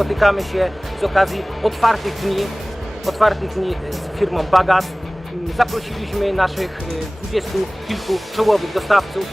spotykamy się z okazji otwartych dni, otwartych dni z firmą Bagas. Zaprosiliśmy naszych y, dwudziestu kilku czołowych dostawców,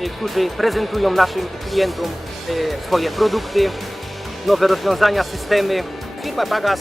y, którzy prezentują naszym klientom y, swoje produkty, nowe rozwiązania, systemy. Firma Bagas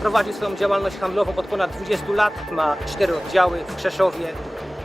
prowadzi swoją działalność handlową od ponad 20 lat. Ma cztery oddziały w Krzeszowie,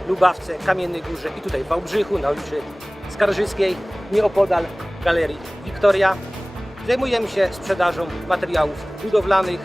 Lubawce, Kamiennej Górze i tutaj w Wałbrzychu na ulicy Skarżyskiej, nieopodal Galerii Wiktoria. Zajmujemy się sprzedażą materiałów budowlanych.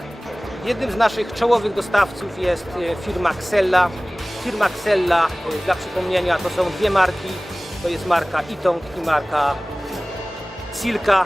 Jednym z naszych czołowych dostawców jest e, firma Xella. Firma Xella, e, dla przypomnienia, to są dwie marki. To jest marka Itong i marka Silka.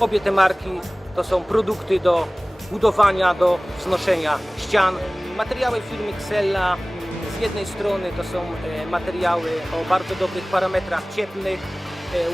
Obie te marki to są produkty do budowania, do wznoszenia ścian. Materiały firmy Xella mm, z jednej strony to są e, materiały o bardzo dobrych parametrach cieplnych,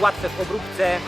łatwe w obróbce,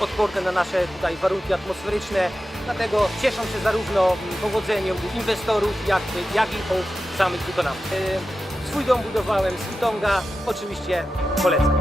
odporne na nasze tutaj warunki atmosferyczne. Dlatego cieszą się zarówno powodzeniem inwestorów, jak, jak i u samych wykonawców. E, Swój dom budowałem z Itonga, oczywiście polecam.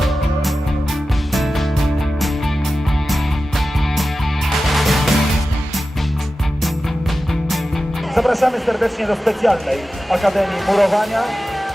Zapraszamy serdecznie do specjalnej Akademii Murowania.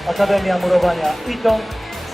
Akademia Murowania Itong,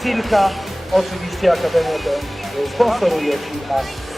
Silka, oczywiście Akademia tę sponsoruje firma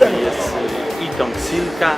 jest Itong Silka,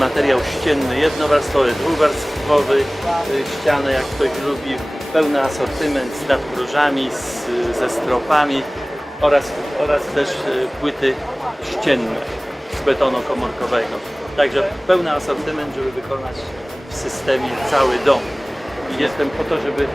materiał ścienny jednowarstwowy, dwuwarstwowy, y, ściany jak ktoś lubi, pełny asortyment z nadprożami, z, ze stropami oraz, oraz też y, płyty ścienne z betonu komórkowego. Także pełny asortyment, żeby wykonać w systemie cały dom. I jestem po to, żeby y,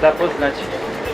zapoznać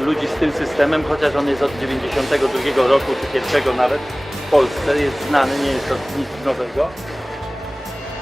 ludzi z tym systemem, chociaż on jest od 92 roku, czy pierwszego nawet w Polsce, jest znany, nie jest to nic nowego.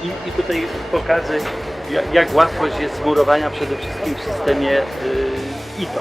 I, i tutaj pokażę, jak, jak łatwość jest zmurowania przede wszystkim w systemie y, ITO.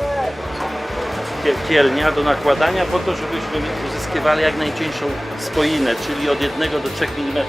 Kie- Kielnia do nakładania po to, żebyśmy uzyskiwali jak najcieńszą spoinę, czyli od 1 do 3 mm.